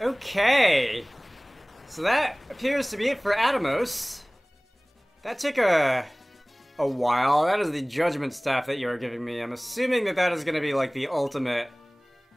Okay. So that appears to be it for Atomos. That took a a while. That is the judgment staff that you are giving me. I'm assuming that that is going to be like the ultimate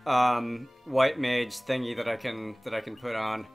um, white mage thingy that I can that I can put on.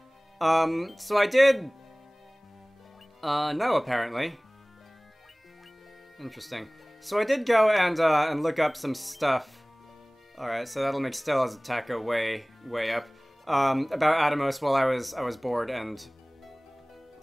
Um, so I did. Uh, no, apparently. Interesting. So I did go and uh, and look up some stuff. All right, so that'll make Stella's attack go way way up. Um, about Atomos while I was I was bored and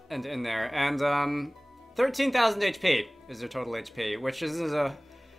and in there and um, 13,000 HP is their total HP, which is a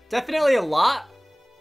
definitely a lot,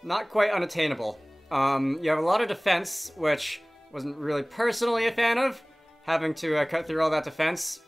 not quite unattainable. Um, you have a lot of defense, which wasn't really personally a fan of, having to uh, cut through all that defense.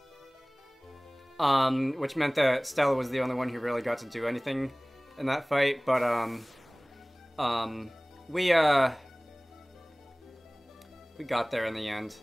Um, which meant that Stella was the only one who really got to do anything in that fight, but, um, um, we, uh, we got there in the end.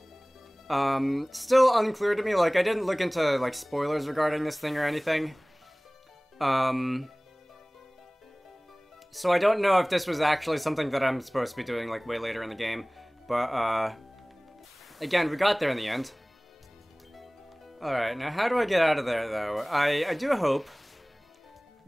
Um, still unclear to me, like, I didn't look into, like, spoilers regarding this thing or anything. Um, so I don't know if this was actually something that I'm supposed to be doing, like, way later in the game. But, uh, again, we got there in the end. Alright, now how do I get out of there, though? I, I do hope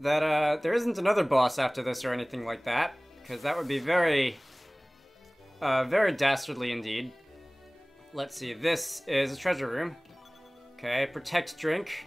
that, uh, there isn't another boss after this or anything like that, because that would be very, uh, very dastardly indeed. Let's see, this is a treasure room. Okay, protect drink,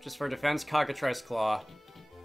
just for defense, Cockatrice Claw,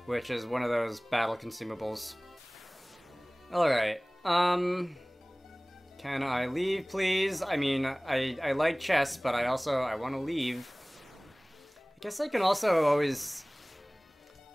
which is one of those battle consumables. Alright, um... Can I leave, please? I mean, I, I like chess, but I also, I want to leave. I guess I can also always...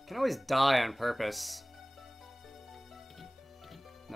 can always die on purpose.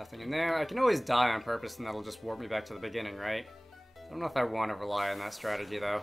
Nothing in there. I can always die on purpose and that'll just warp me back to the beginning, right? I don't know if I want to rely on that strategy, though.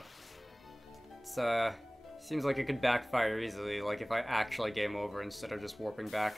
It's, uh... Seems like it could backfire easily, like if I actually game over instead of just warping back.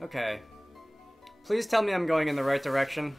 Okay. Please tell me I'm going in the right direction.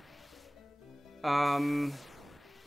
Um...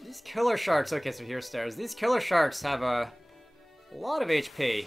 These killer sharks... Okay, so here's stairs. These killer sharks have a, a lot of HP.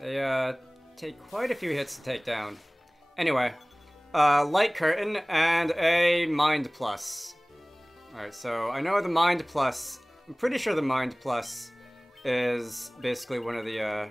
They, uh, take quite a few hits to take down. Anyway, light curtain and a mind plus. Alright, so I know the mind plus... I'm pretty sure the mind plus is basically one of the uh,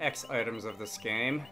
X items of this game.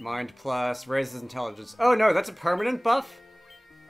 Mind Plus, raises intelligence. Oh no, that's a permanent buff?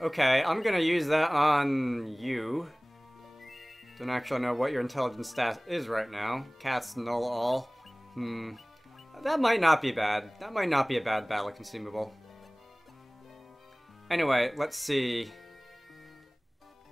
Okay, I'm gonna use that on you. Don't actually know what your intelligence stat is right now. Cats null all. Hmm. That might not be bad. That might not be a bad battle consumable. Anyway, let's see.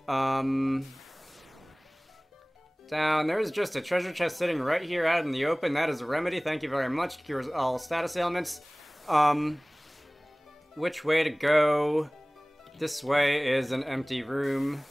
Um, down. There's just a treasure chest sitting right here out in the open. That is a remedy. Thank you very much. Cures all status ailments. Um, which way to go? This way is an empty room.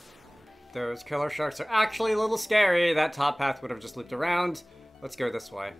Those killer sharks are actually a little scary. That top path would have just looped around. Let's go this way.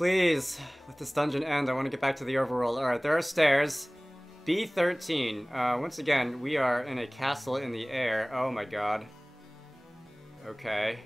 Please, let this dungeon end. I want to get back to the overworld. Alright, there are stairs. B13. Uh, once again, we are in a castle in the air. Oh my god. Okay.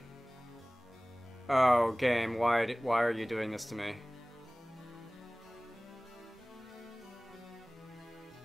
Oh, game, why, why are you doing this to me?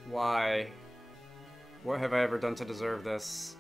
Why? What have I ever done to deserve this?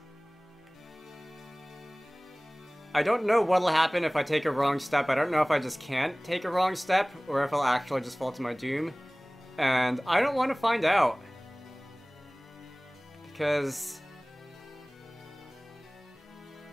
I don't know what'll happen if I take a wrong step. I don't know if I just can't take a wrong step, or if I'll actually just fall to my doom. And I don't want to find out. Because...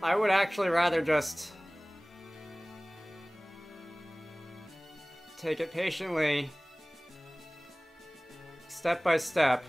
I would actually rather just... Take it patiently, step by step,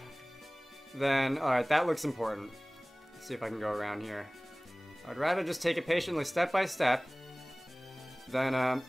then... Alright, that looks important. Let's see if I can go around here. I'd rather just take it patiently, step by step, than, um,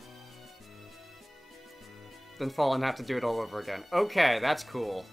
than fall and have to do it all over again. Okay, that's cool.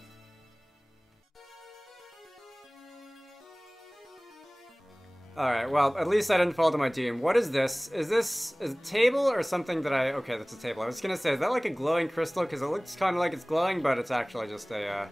Alright, well, at least I didn't fall to my doom. What is this? Is this a table or something that I... Okay, that's a table. I was gonna say, is that like a glowing crystal? Because it looks kind of like it's glowing, but it's actually just a,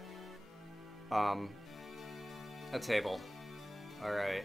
uh, um, a table. Alright.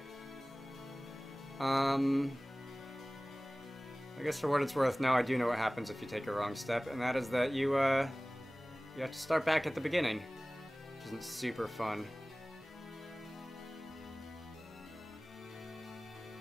Um... I guess for what it's worth, now I do know what happens if you take a wrong step, and that is that you, uh, you have to start back at the beginning. which isn't super fun.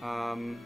Um,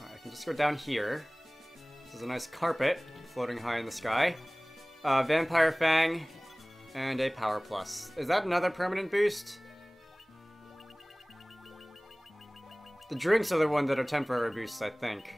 I can just go down here. This is a nice carpet floating high in the sky. Uh, Vampire Fang and a Power Plus. Is that another permanent boost? The drinks are the one that are temporary boosts, I think.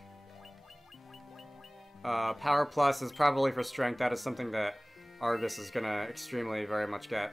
Uh, Power Plus is probably for strength. That is something that Argus is gonna extremely very much get.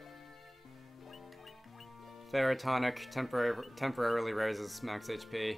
Ferrotonic temporary, temporarily raises max HP.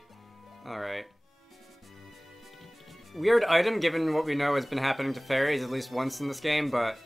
Alright. Weird item given what we know has been happening to fairies at least once in this game, but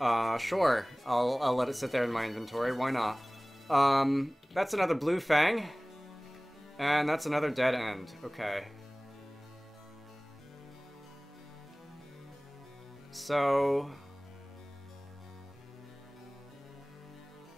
uh, sure. I'll, I'll let it sit there in my inventory. Why not? Um, that's another blue fang. And that's another dead end. Okay. So...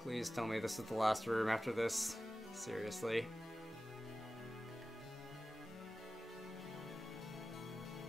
Please tell me this is the last room after this. Seriously.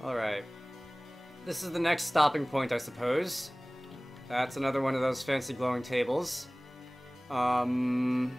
Alright. This is the next stopping point, I suppose. That's another one of those fancy glowing tables. Um...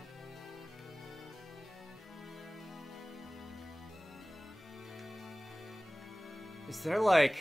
Is there like...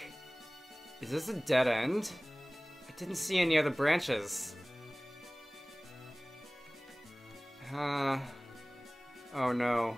Is this a dead end? I didn't see any other branches. Uh... Oh no.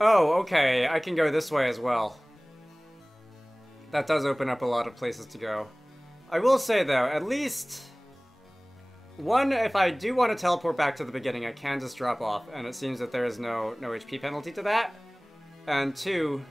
Oh, okay, I can go this way as well. That does open up a lot of places to go. I will say though, at least... One, if I do want to teleport back to the beginning, I can just drop off, and it seems that there is no, no HP penalty to that. And two,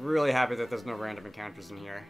really happy that there's no random encounters in here.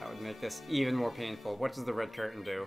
That would make this even more painful. What does the red curtain do?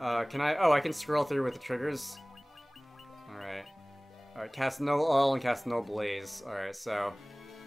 Uh, can I... Oh, I can scroll through with the triggers. Alright. Alright, cast no all and cast no blaze. Alright, so...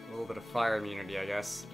A little bit of fire immunity, I guess.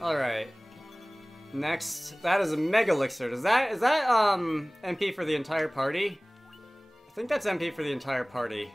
Alright. Next, that is a Mega Elixir. Does that, is that, um, MP for the entire party? I think that's MP for the entire party.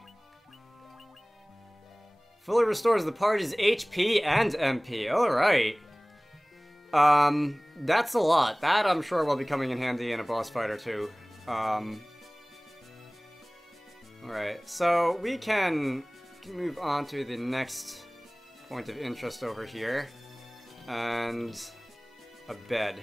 Fully restores the party's HP and MP. Alright. Um, that's a lot. That, I'm sure, will be coming in handy in a boss fight or two. Um, Alright, so we can, move on to the next point of interest over here. And a bed.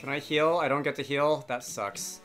Can I heal? I don't get to heal? That sucks.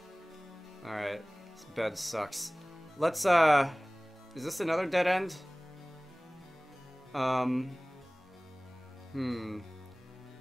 Alright, this bed sucks. Let's, uh... Is this another dead end? Um... Hmm.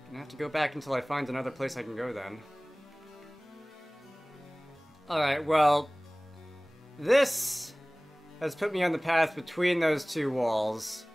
Gonna have to go back until I find another place I can go then. Alright, well... This has put me on the path between those two walls.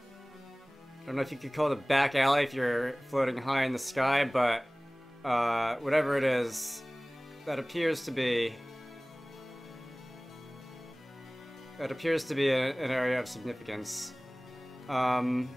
I don't know if you could call it a back alley if you're floating high in the sky, but uh, whatever it is, that appears to be that appears to be a, an area of significance. Um,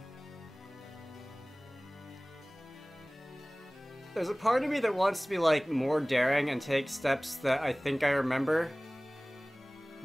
there's a part of me that wants to be like more daring and take steps that I think I remember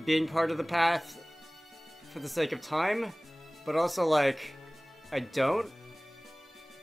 being part of the path for the sake of time, but also like I don't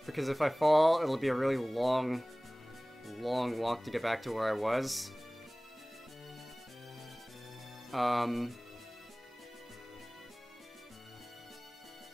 because if I fall, it'll be a really long, long walk to get back to where I was. Um,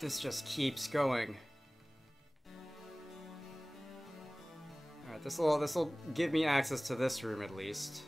this just keeps going. Alright, this'll this'll give me access to this room at least.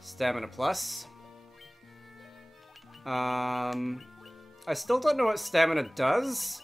Stamina plus. Um, I still don't know what stamina does,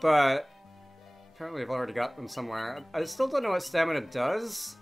but apparently I've already got them somewhere. I still don't know what stamina does.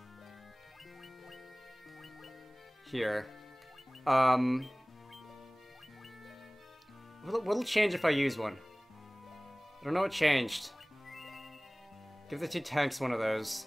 Here. Um, what'll, what'll change if I use one? I don't know what changed. Give the two tanks one of those.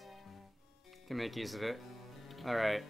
Can make use of it. Alright.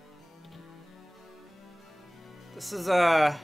This is, uh...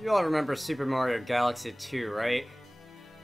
You all remember Super Mario Galaxy 2, right?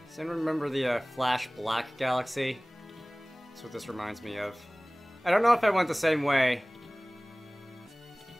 Does anyone remember the uh, Flash Black Galaxy? That's what this reminds me of. I don't know if I went the same way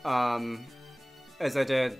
um, as I did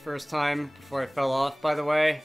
first time before I fell off, by the way.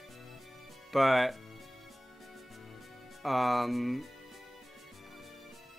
But Um,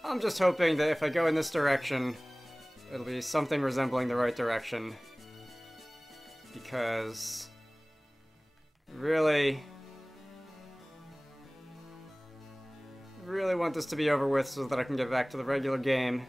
I'm just hoping that if I go in this direction, it'll be something resembling the right direction. Because, really, really want this to be over with so that I can get back to the regular game.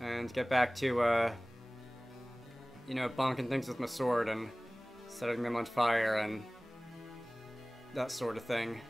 And get back to, uh, you know, bonking things with my sword and setting them on fire and that sort of thing.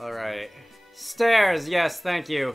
Alright. Stairs! Yes, thank you.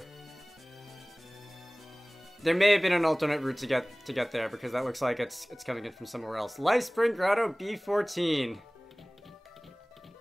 There may have been an alternate route to get to get there because that looks like it's it's coming in from somewhere else. Life Spring Grotto B14.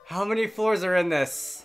How many floors are in this?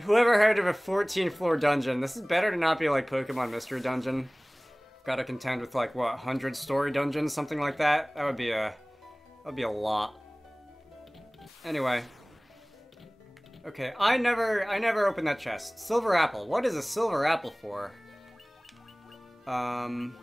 Whoever heard of a 14 floor dungeon? This is better to not be like Pokemon Mystery Dungeon. Gotta contend with like what, 100 story dungeons, something like that? That would be a that would be a lot. Anyway. Okay, I never I never opened that chest. Silver apple. What is a silver apple for? Um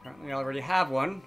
apparently I already have one.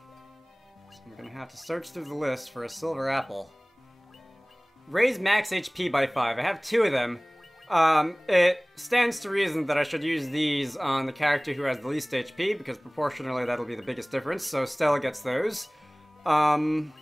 So I'm gonna have to search through the list for a silver apple. Raise max HP by 5. I have two of them. Um, it stands to reason that I should use these on the character who has the least HP, because proportionally that'll be the biggest difference, so Stella gets those. Um...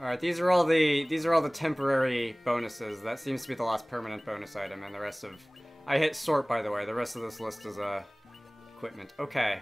Alright, these are all the these are all the temporary bonuses. That seems to be the last permanent bonus item, and the rest of... I hit sort, by the way. The rest of this list is, uh, equipment. Okay.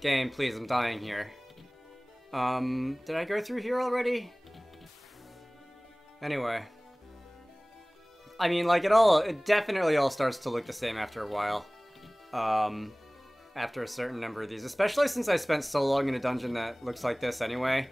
Game, please, I'm dying here. Um, did I go through here already? Anyway. I mean, like, it all, it definitely all starts to look the same after a while. Um, after a certain number of these. Especially since I spent so long in a dungeon that looks like this anyway.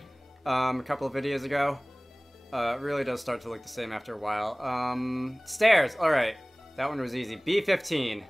Um, a couple of videos ago. Uh, it really does start to look the same after a while. Um, stairs! Alright. That one was easy. B15.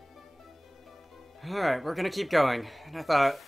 Alright, we're gonna keep going. And I thought,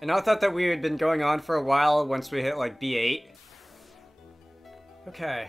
and I thought that we had been going on for a while once we hit like B8. Okay.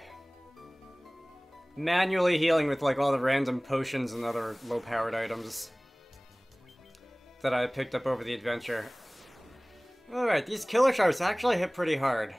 Manually healing with like all the random potions and other low-powered items that I picked up over the adventure. Alright, these killer sharks actually hit pretty hard.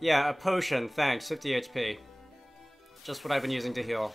Yeah, a potion, thanks, 50 HP. Just what I've been using to heal.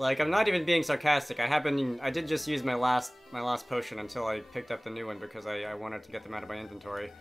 Like, I'm not even being sarcastic. I have been, I did just use my last, my last potion until I picked up the new one because I, I wanted to get them out of my inventory.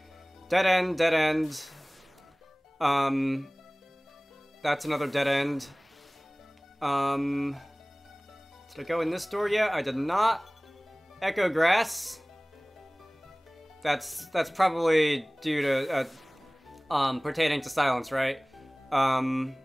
Dead end, dead end. Um, that's another dead end. Um, did I go in this door yet? I did not. Echo grass. That's, that's probably due to, uh, um, pertaining to silence, right? Um,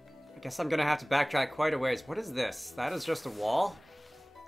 guess I'm gonna have to backtrack quite a ways. What is this? That is just a wall?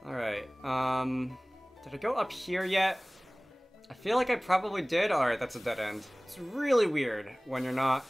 Alright, um... Did I go up here yet? I feel like I probably did. Alright, that's a dead end. It's really weird when you're not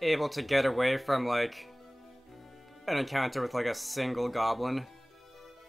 able to get away from, like, an encounter with, like, a single goblin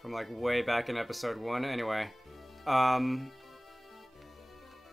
from, like, way back in episode 1. Anyway, um...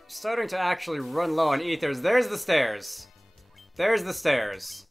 Starting to actually run low on ethers. There's the stairs. There's the stairs.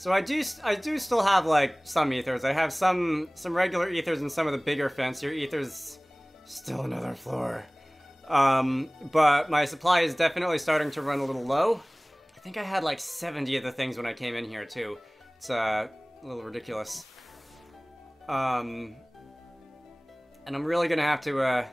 So I do I do still have like some ethers. I have some some regular ethers and some of the bigger fancier ethers. Still another floor. Um, but my supply is definitely starting to run a little low. I think I had like 70 of the things when I came in here too. It's uh, a little ridiculous. Um, and I'm really gonna have to uh,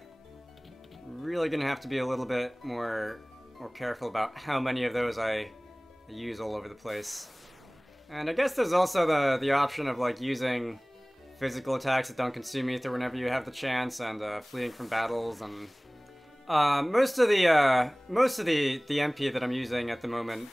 really gonna have to be a little bit more more careful about how many of those I use all over the place. And I guess there's also the, the option of like using physical attacks that don't consume ether whenever you have the chance and uh, fleeing from battles and uh, most of the uh, most of the the MP that I'm using at the moment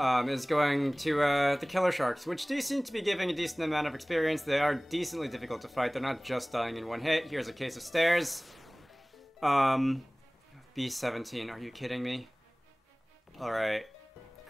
um, is going to uh, the killer sharks, which do seem to be giving a decent amount of experience. They are decently difficult to fight. They're not just dying in one hit. Here's a case of stairs. Um, B17. Are you kidding me? All right,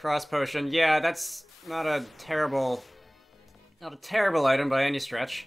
cross potion. Yeah, that's not a terrible, not a terrible item by any stretch.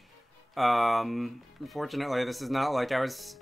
Um, unfortunately, this is not like I was...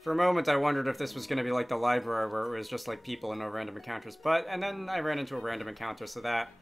For a moment, I wondered if this was going to be like the library where it was just like people and no random encounters. But, and then I ran into a random encounter, so that...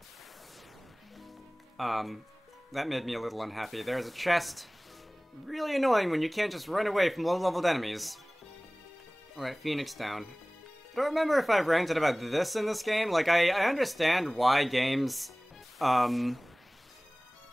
Um, that made me a little unhappy. There's a chest. Really annoying when you can't just run away from low-leveled enemies. Alright, Phoenix down. I don't remember if I've ranted about this in this game. Like, I, I understand why games, um,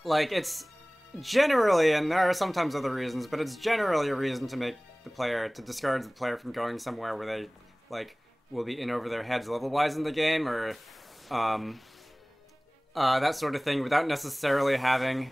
like, it's generally, and there are sometimes other reasons, but it's generally a reason to make the player, to discourage the player from going somewhere where they, like, will be in over their heads level-wise in the game, or, um, uh, that sort of thing, without necessarily having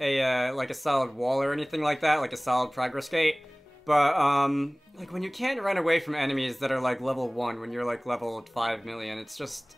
a, uh, like, a solid wall or anything like that, like a solid progress gate. But, um, like, when you can't run away from enemies that are, like, level 1 when you're, like, level 5 million, it's just...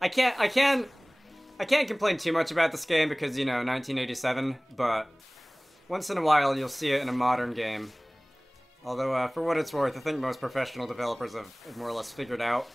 I can't, I can't, I can't complain too much about this game because, you know, 1987, but once in a while you'll see it in a modern game. Although, uh, for what it's worth, I think most professional developers have, have more or less figured out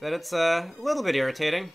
that it's uh, a little bit irritating.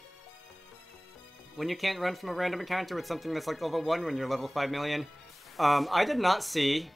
When you can't run from a random encounter with something that's like level 1 when you're level 5 million. Um, I did not see...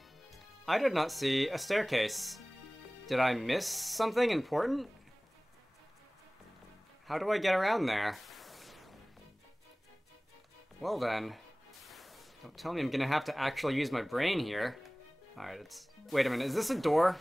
I did not see a staircase. Did I miss something important? How do I get around there? Well then. Don't tell me I'm gonna have to actually use my brain here. Alright, it's... Wait a minute, is this a door?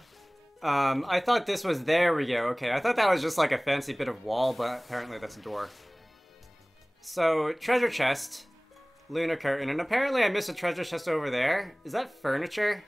Um, I thought this was... There we go, okay. I thought that was just like a fancy bit of wall, but apparently that's a door. So, treasure chest. Lunar curtain. And apparently I missed a treasure chest over there. Is that furniture?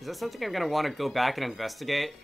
Is that something I'm gonna want to go back and investigate?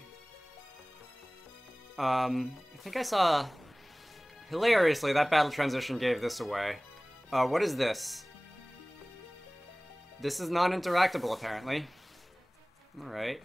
Um, I think I saw... Hilariously, that battle transition gave this away. Uh, what is this? This is non-interactable, apparently. Alright.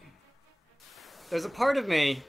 There's a part of me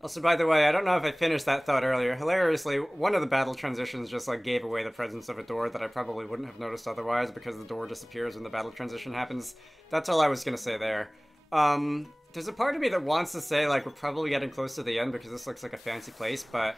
also, by the way, I don't know if I finished that thought earlier. Hilariously, one of the battle transitions just like gave away the presence of a door that I probably wouldn't have noticed otherwise because the door disappears when the battle transition happens. That's all I was gonna say there. Um, there's a part of me that wants to say like we're probably getting close to the end because this looks like a fancy place, but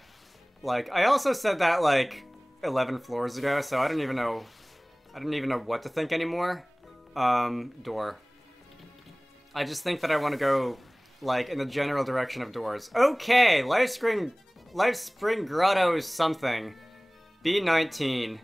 like I also said that like 11 floors ago, so I don't even know. I don't even know what to think anymore. Um, door. I just think that I want to go like, in the general direction of doors. Okay, Life Spring, Life Spring Grotto is something. B19.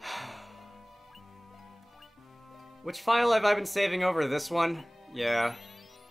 Which file have I been saving over? This one? Yeah.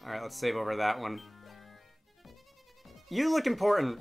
Alright, let's save over that one. You look important.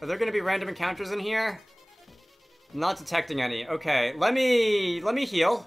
Are there gonna be random encounters in here? not detecting any. Okay, let me... let me heal.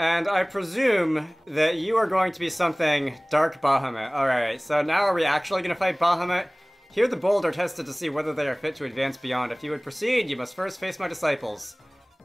And I presume that you are going to be something Dark Bahamut. Alright, so now are we actually going to fight Bahamut? Here the bold are tested to see whether they are fit to advance beyond. If you would proceed, you must first face my disciples.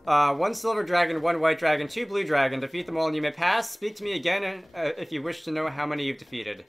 Uh, one silver dragon, one white dragon, two blue dragon. Defeat them all and you may pass. Speak to me again uh, if you wish to know how many you've defeated.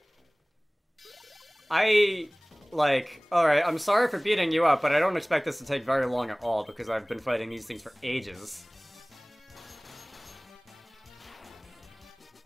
I... Like, alright, I'm sorry for beating you up, but I don't expect this to take very long at all because I've been fighting these things for ages.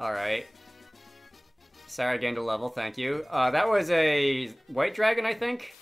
Alright. Sarah gained a level, thank you. Uh, that was a white dragon, I think?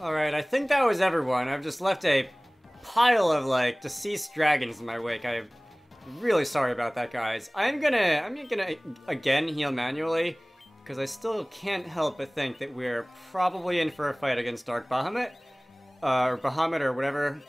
Alright, I think that was everyone. I've just left a pile of, like, deceased dragons in my wake. I'm really sorry about that, guys. I'm gonna, I'm gonna, again, heal manually because I still can't help but think that we're probably in for a fight against Dark Bahamut, uh, or Bahamut, or whatever.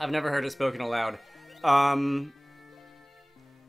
I've never heard it spoken aloud. Um,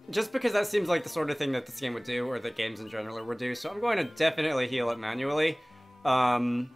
just because that seems like the sort of thing that this game would do, or that games in general would do, so I'm going to definitely heal it manually. Um,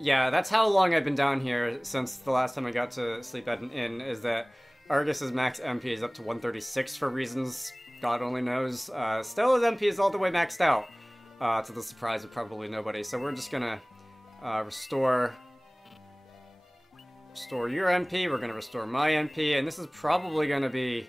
yeah, that's how long I've been down here since the last time I got to sleep at an inn, is that Argus's max MP is up to 136 for reasons God only knows. Uh, Stella's MP is all the way maxed out, uh, to the surprise of probably nobody. So we're just gonna uh, restore restore your MP, we're gonna restore my MP, and this is probably gonna be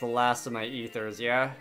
the last of my ethers, yeah?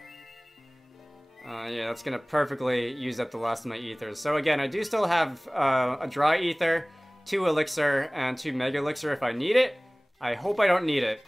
Uh, yeah, that's gonna perfectly use up the last of my ethers. So again, I do still have uh, a dry ether, two elixir, and two mega elixir if I need it. I hope I don't need it.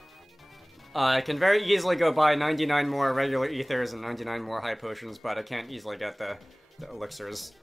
Uh, I can very easily go buy 99 more regular ethers and 99 more high potions, but I can't easily get the, the elixirs.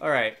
Alright.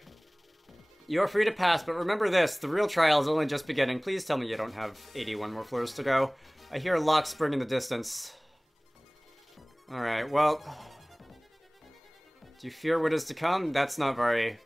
You're free to pass, but remember this, the real trial is only just beginning. Please tell me you don't have 81 more floors to go. I hear a Lock Spring in the distance. Alright, well... Do you fear what is to come? That's not very,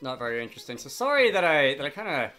not very interesting. So sorry that I that I kind of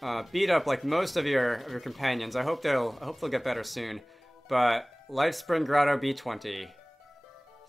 uh, beat up like most of your of your companions. I hope they'll I hope they'll get better soon. But Life Spring Grotto B20. Is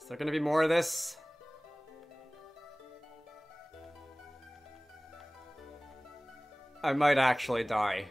there gonna be more of this? I might actually die.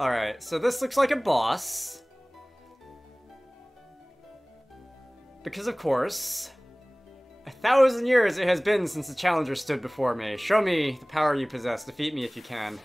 Alright, so this looks like a boss. Because of course, thousand years it has been since the challenger stood before me. Show me the power you possess. Defeat me if you can.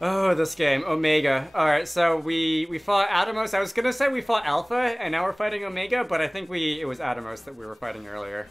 Oh, this game. Omega. Alright, so we, we fought Atomos. I was gonna say we fought Alpha, and now we're fighting Omega, but I think we it was Atomos that we were fighting earlier.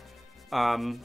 Um,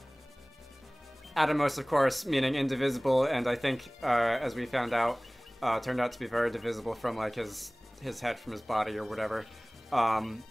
Atomos, of course, meaning indivisible, and I think, uh, as we found out, uh, turned out to be very divisible from, like, his his head from his body or whatever. Um,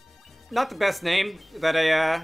not the best name that a, uh,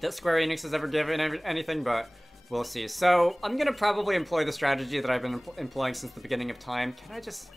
that Square Enix has ever given anything, but we'll see. So, I'm gonna probably employ the strategy that I've been empl employing since the beginning of time. Can I just...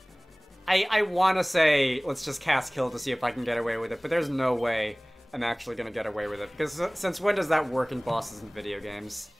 I, I want to say, let's just cast kill to see if I can get away with it, but there's no way I'm actually gonna get away with it. Because since when does that work in bosses in video games?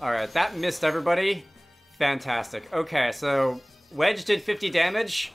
Alright, that missed everybody. Fantastic. Okay, so Wedge did 50 damage,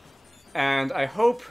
and I hope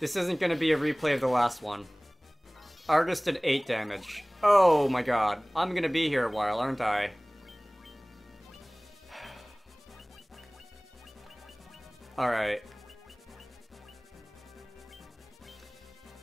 this isn't going to be a replay of the last one. Argus did 8 damage. Oh my god. I'm to be here a while, aren't I? Alright.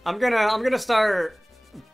I'm gonna I'm gonna start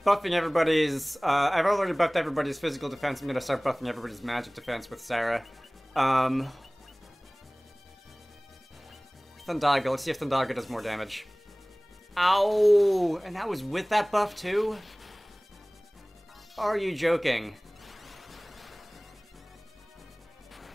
buffing everybody's, uh, I've already buffed everybody's physical defense. I'm gonna start buffing everybody's magic defense with Sarah. Um, Thundaga, let's see if Thundaga does more damage. Ow! And that was with that buff too? Are you joking?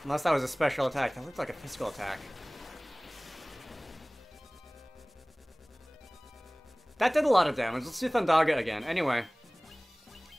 Unless that was a special attack. That looked like a physical attack. That did a lot of damage. Let's do Thundaga again. Anyway.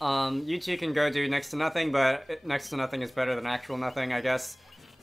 Um, you two can go do next to nothing, but next to nothing is better than actual nothing, I guess.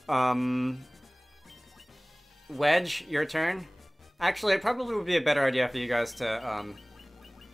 Um, Wedge, your turn. Actually, it probably would be a better idea for you guys to um,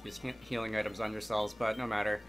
use he healing items on yourselves, but no matter.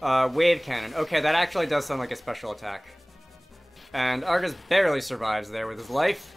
Uh, Wave Cannon. Okay, that actually does sound like a special attack. And Argus barely survives there with his life.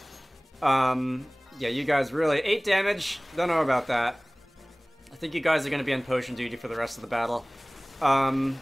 Um, yeah, you guys really... 8 damage. Don't know about that. I think you guys are going to be on potion duty for the rest of the battle. Um,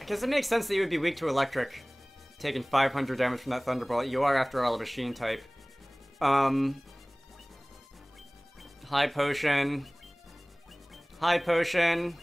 I guess it makes sense that you would be weak to electric, taking 500 damage from that Thunderbolt. You are, after all, a machine type. Um, high potion. High potion.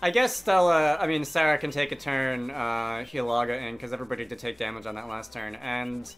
I guess Stella, I mean, Sarah can take a turn, uh, Healaga in, because everybody did take damage on that last turn, and...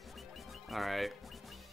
Alright.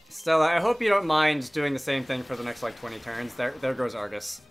Stella, I hope you don't mind doing the same thing for the next, like, 20 turns. There, there goes Argus.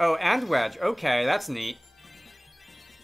Oh, and Wedge. Okay, that's neat.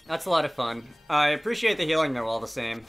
That's a lot of fun. I appreciate the healing, though, all the same.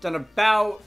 done about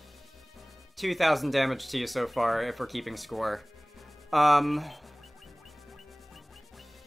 2,000 damage to you so far, if we're keeping score. Um...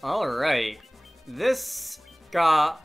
Alright. This got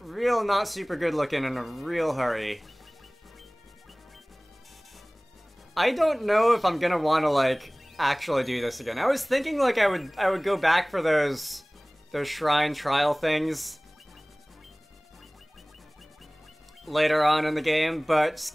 real not super good looking in a real hurry. I don't know if I'm gonna want to, like, actually do this again. I was thinking, like, I would I would go back for those those shrine trial things later on in the game, but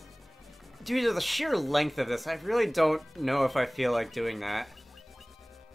due to the sheer length of this, I really don't know if I feel like doing that.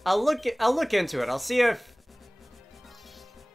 I'll look I'll look into it. I'll see if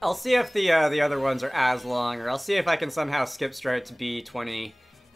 I'll see if the uh, the other ones are as long, or I'll see if I can somehow skip straight to B20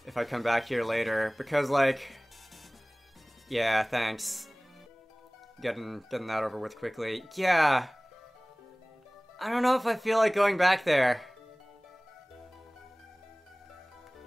if I come back here later, because like, yeah, thanks. Getting getting that over with quickly. Yeah, I don't know if I feel like going back there.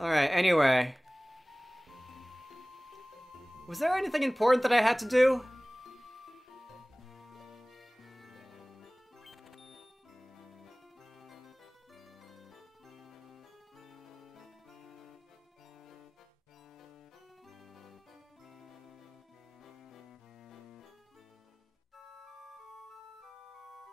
Alright, anyway. Was there anything important that I had to do?